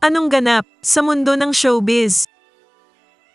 Anong ganap sa mundo ng showbiz?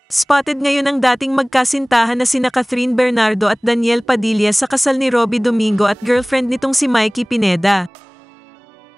Spotted ngayon ang dating magkasintahan na sina Catherine Bernardo at Daniel Padilla sa kasal ni Robbie Domingo at girlfriend nitong si Mikey Pineda.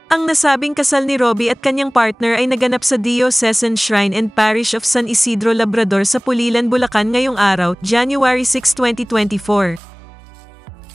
Ang nasabing kasal ni Robbie at kanyang partner ay naganap sa Diocesan Shrine and Parish of San Isidro Labrador sa Pulilan, Bulacan ngayong araw, January 6, 2024.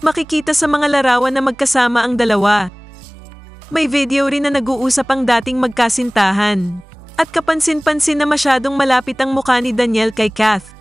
Makikita sa mga larawan na magkasama ang dalawa. May video rin na nag-uusap ang dating magkasintahan. At kapansin-pansin na masyadong malapit ang mukha ni Daniel kay Kath.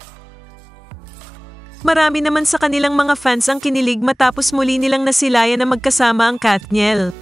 Marami naman sa kanilang mga fans ang kinilig matapos muli nilang nasilayan na magkasama ang Kathniel.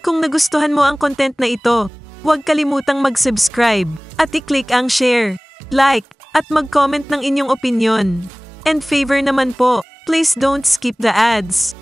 Kung nagustuhan mo ang content na ito, huwag kalimutang mag-subscribe at i-click ang share, like, at mag-comment ng inyong opinion. And favor naman po, please don't skip the ads.